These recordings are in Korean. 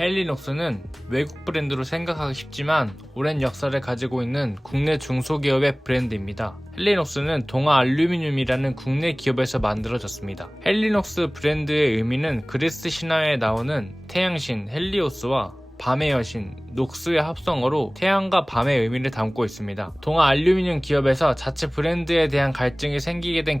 헬리녹스는 외국 브랜드로 생각하기 쉽지만 오랜 역사를 가지고 있는 국내 중소기업의 브랜드입니다. 헬리녹스는 동아 알루미늄이라는 국내 기업에서 만들어졌습니다. 헬리녹스 브랜드의 의미는 그리스 신화에 나오는 태양신 헬리오스와 밤의 여신 녹스의 합성어로 태양과 밤의 의미를 담고 있습니다. 동아 알루미늄 기업에서 자체 브랜드에 대한 갈증이 생기게 된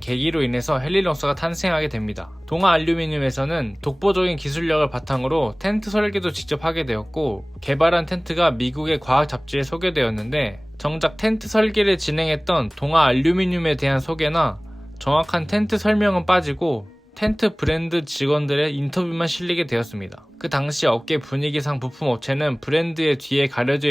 계기로 인해서 헬리녹스가 탄생하게 됩니다. 동아 알루미늄에서는 독보적인 기술력을 바탕으로 텐트 설계도 직접 하게 되었고 개발한 텐트가 미국의 과학 잡지에 소개되었는데 정작 텐트 설계를 진행했던 동아 알루미늄에 대한 소개나 정확한 텐트 설명은 빠지고 텐트 브랜드 직원들의 인터뷰만 실리게 되었습니다. 그 당시 업계 분위기상 부품 업체는 브랜드의 뒤에 가려져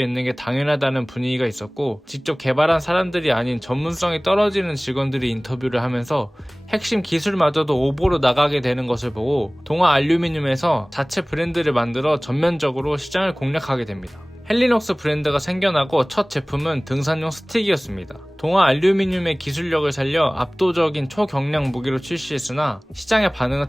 있는 게 당연하다는 분위기가 있었고 직접 개발한 사람들이 아닌 전문성이 떨어지는 직원들이 인터뷰를 하면서 핵심 기술마저도 오보로 나가게 되는 것을 보고 동아 알루미늄에서 자체 브랜드를 만들어 전면적으로 시장을 공략하게 됩니다. 헬리녹스 브랜드가 생겨나고 첫 제품은 등산용 스틱이었습니다. 동아 알루미늄의 기술력을 살려 압도적인 초경량 무기로 출시했으나 시장의 반응은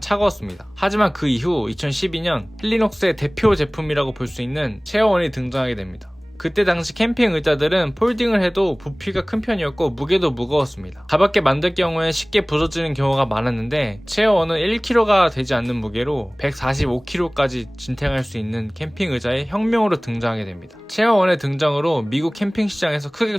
차가웠습니다. 하지만 그 이후 2012년 헬리녹스의 대표 제품이라고 볼 수 있는 체어원이 등장하게 됩니다. 그때 당시 캠핑 의자들은 폴딩을 해도 부피가 큰 편이었고 무게도 무거웠습니다. 가볍게 만들 경우에 쉽게 부서지는 경우가 많았는데 체어원은 1kg가 되지 않는 무게로 145kg까지 진탱할 수 있는 캠핑 의자의 혁명으로 등장하게 됩니다. 체어원의 등장으로 미국 캠핑 시장에서 크게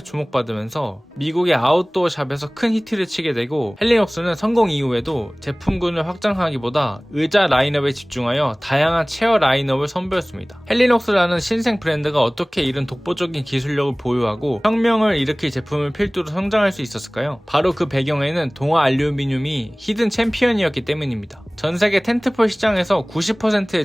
주목받으면서 미국의 아웃도어 샵에서 큰 히트를 치게 되고 헬리녹스는 성공 이후에도 제품군을 확장하기보다 의자 라인업에 집중하여 다양한 체어 라인업을 선보였습니다. 헬리녹스라는 신생 브랜드가 어떻게 이런 독보적인 기술력을 보유하고 혁명을 일으킬 제품을 필두로 성장할 수 있었을까요? 바로 그 배경에는 동아 알루미늄이 히든 챔피언이었기 때문입니다. 전 세계 텐트폴 시장에서 90%의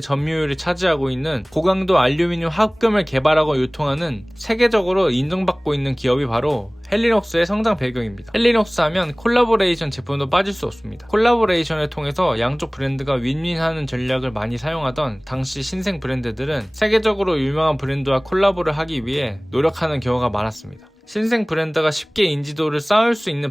점유율을 차지하고 있는 고강도 알루미늄 합금을 개발하고 유통하는 세계적으로 인정받고 있는 기업이 바로 헬리녹스의 성장 배경입니다. 헬리녹스 하면 콜라보레이션 제품도 빠질 수 없습니다. 콜라보레이션을 통해서 양쪽 브랜드가 윈윈하는 전략을 많이 사용하던 당시 신생 브랜드들은 세계적으로 유명한 브랜드와 콜라보를 하기 위해 노력하는 경우가 많았습니다. 신생 브랜드가 쉽게 인지도를 쌓을 수 있는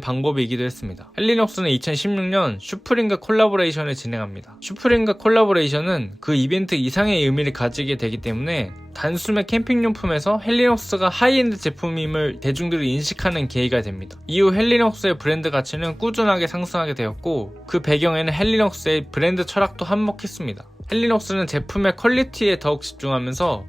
방법이기도 했습니다. 헬리녹스는 2016년 슈프림과 콜라보레이션을 진행합니다. 슈프림과 콜라보레이션은 그 이벤트 이상의 의미를 가지게 되기 때문에 단숨에 캠핑용품에서 헬리녹스가 하이엔드 제품임을 대중들이 인식하는 계기가 됩니다. 이후 헬리녹스의 브랜드 가치는 꾸준하게 상승하게 되었고 그 배경에는 헬리녹스의 브랜드 철학도 한몫했습니다. 헬리녹스는 제품의 퀄리티에 더욱 집중하면서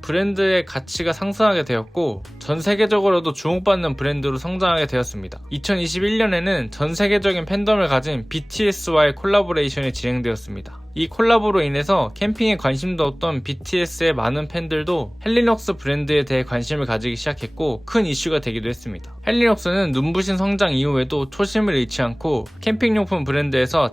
브랜드의 가치가 상승하게 되었고 전 세계적으로도 주목받는 브랜드로 성장하게 되었습니다. 2021년에는 전 세계적인 팬덤을 가진 BTS와의 콜라보레이션이 진행되었습니다. 이 콜라보로 인해서 캠핑에 관심도 없던 BTS의 많은 팬들도 헬리녹스 브랜드에 대해 관심을 가지기 시작했고 큰 이슈가 되기도 했습니다. 헬리녹스는 눈부신 성장 이후에도 초심을 잃지 않고 캠핑용품 브랜드에서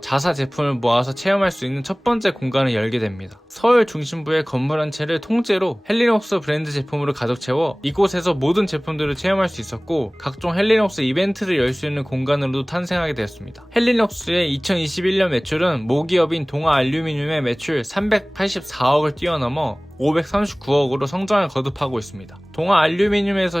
자사 제품을 모아서 체험할 수 있는 첫 번째 공간을 열게 됩니다. 서울 중심부의 건물 한 채를 통째로 헬리녹스 브랜드 제품으로 가득 채워 이곳에서 모든 제품들을 체험할 수 있었고 각종 헬리녹스 이벤트를 열 수 있는 공간으로도 탄생하게 되었습니다. 헬리녹스의 2021년 매출은 모기업인 동아 알루미늄의 매출 384억을 뛰어넘어 539억으로 성장을 거듭하고 있습니다. 동아 알루미늄에서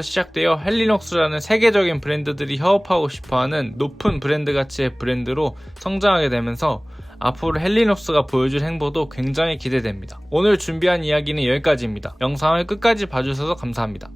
시작되어 헬리녹스라는 세계적인 브랜드들이 협업하고 싶어하는 높은 브랜드 가치의 브랜드로 성장하게 되면서 앞으로 헬리녹스가 보여줄 행보도 굉장히 기대됩니다. 오늘 준비한 이야기는 여기까지입니다. 영상을 끝까지 봐주셔서 감사합니다.